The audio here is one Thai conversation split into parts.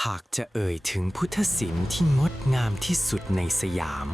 หากจะเอ่ยถึงพุทธศิลป์ที่งดงามที่สุดในสยาม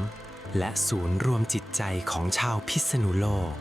และศูนย์รวมจิตใจของชาวพิษณุโลก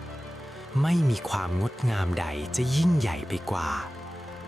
ไม่มีความงดงามใดจะยิ่งใหญ่ไปกว่า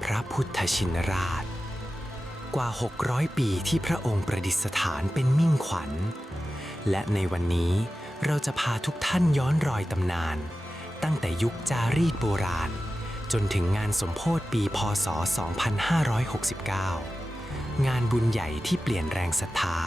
พระพุทธชินราช กว่า 600 ปีที่พระองค์ประดิษฐานเป็นมิ่งขวัญ และในวันนี้เราจะพาทุกท่านย้อนรอยตำนาน ตั้งแต่ยุคจารีตโบราณ จนถึงงานสมโพธิปีพศ 2569 งานบุญใหญ่ที่เปลี่ยนแรงศรัทธา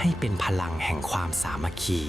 ให้เป็นพลังแห่งความสามัคคี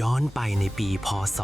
ย้อนไปในปีพศ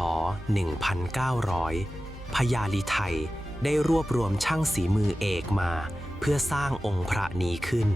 1900 พญาลีไทยได้รวบรวมช่างสีมือเอกมา เพื่อสร้างองค์พระนี้ขึ้น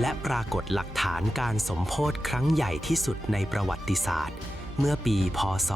และปรากฏหลักฐานการสมโพธครั้งใหญ่ที่สุดในประวัติศาสตร์ เมื่อปีพศ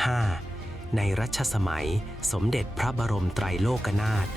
2025 ในรัชสมัยสมเด็จพระบรมไตรโลกนาถ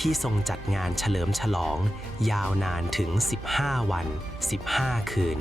ที่ทรงจัดงานเฉลิมฉลอง ยาวนานถึง 15 วัน 15 คืน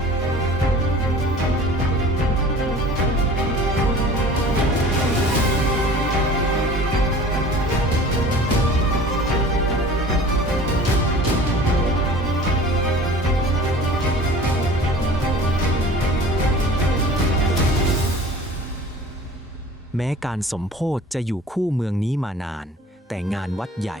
แม้การสมโพธจะอยู่คู่เมืองนี้มานาน แต่งานวัดใหญ่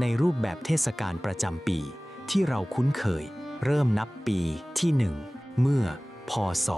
ในรูปแบบเทศกาลประจำปี ที่เราคุ้นเคย เริ่มนับปีที่หนึ่งเมื่อ พศ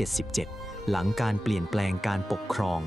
2477 หลังการเปลี่ยนแปลงการปกครอง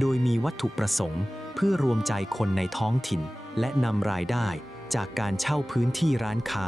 โดยมีวัตถุประสงค์ เพื่อรวมใจคนในท้องถิ่น และนำรายได้จากการเช่าพื้นที่ร้านค้า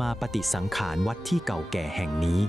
มาปฏิสังขารวัดที่เก่าแก่แห่งนี้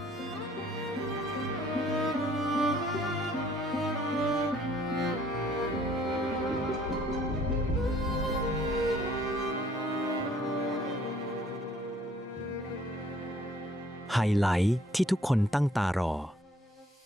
ไฮไลท์ที่ทุกคนตั้งตารอ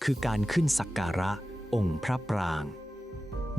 คือการขึ้นสักการะองค์พระปราง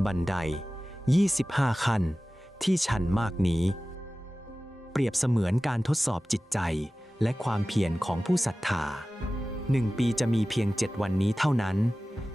บันได 25 ขั้น ที่ชันมากนี้ เปรียบเสมือนการทดสอบจิตใจและความเพียรของผู้ศรัทธาหนึ่งปีจะมีเพียง 7 วันนี้เท่านั้น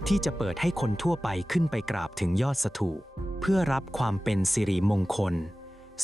ที่จะเปิดให้คนทั่วไปขึ้นไปกราบถึงยอดสถูปเพื่อรับความเป็นสิริมงคล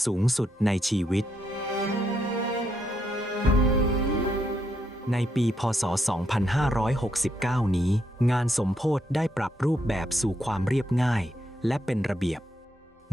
สูงสุดในชีวิต ในปีพศ 2569 นี้ งานสมโพธได้ปรับรูปแบบสู่ความเรียบง่าย และเป็นระเบียบ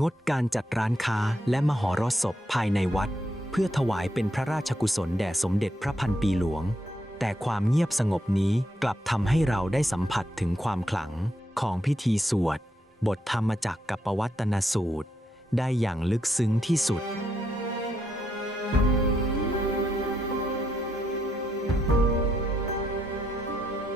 งดการจัดร้านค้าและมหรสพภายในวัด เพื่อถวายเป็นพระราชกุศลแด่สมเด็จพระพันปีหลวง แต่ความเงียบสงบนี้กลับทำให้เราได้สัมผัสถึงความขลังของพิธีสวด บทธรรมจักรกับปวัตนสูตร ได้อย่างลึกซึ้งที่สุด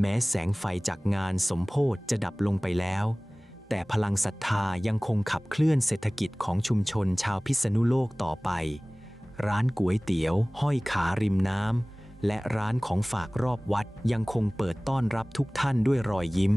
แม้แสงไฟจากงานสมโพธจะดับลงไปแล้ว แต่พลังศรัทธายังคงขับเคลื่อนเศรษฐกิจของชุมชนชาวพิษณุโลกต่อไป ร้านก๋วยเตี๋ยว ห้อยขาริมน้ำและร้านของฝากรอบวัดยังคงเปิดต้อนรับทุกท่านด้วยรอยยิ้ม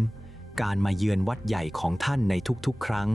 การมาเยือนวัดใหญ่ของท่านในทุกๆ ครั้ง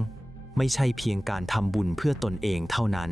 ไม่ใช่เพียงการทำบุญเพื่อตนเองเท่านั้น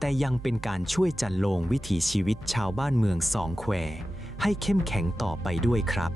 แต่ยังเป็นการช่วยจันโลงวิถีชีวิตชาวบ้านเมืองสองแคว ให้เข้มแข็งต่อไปด้วยครับ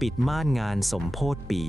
ปิดม่านงานสมโพธปี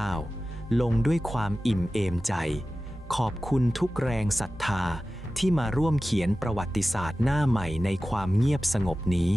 2569 ลงด้วยความอิ่มเอมใจ ขอบคุณทุกแรงศรัทธาที่มาร่วมเขียนประวัติศาสตร์หน้าใหม่ในความเงียบสงบนี้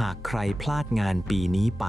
หากใครพลาดงานปีนี้ไป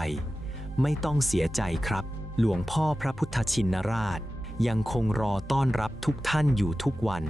ไม่ต้องเสียใจครับ หลวงพ่อพระพุทธชินราช ยังคงรอต้อนรับทุกท่านอยู่ทุกวัน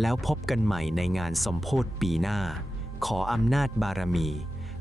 แล้วพบกันใหม่ในงานสมโพธปีหน้า ขออำนาจบารมี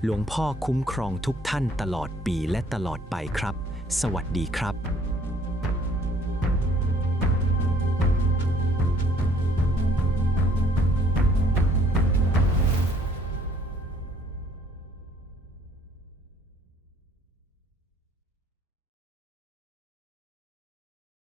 หลวงพ่อคุ้มครองทุกท่านตลอดปีและตลอดไปครับ สวัสดีครับ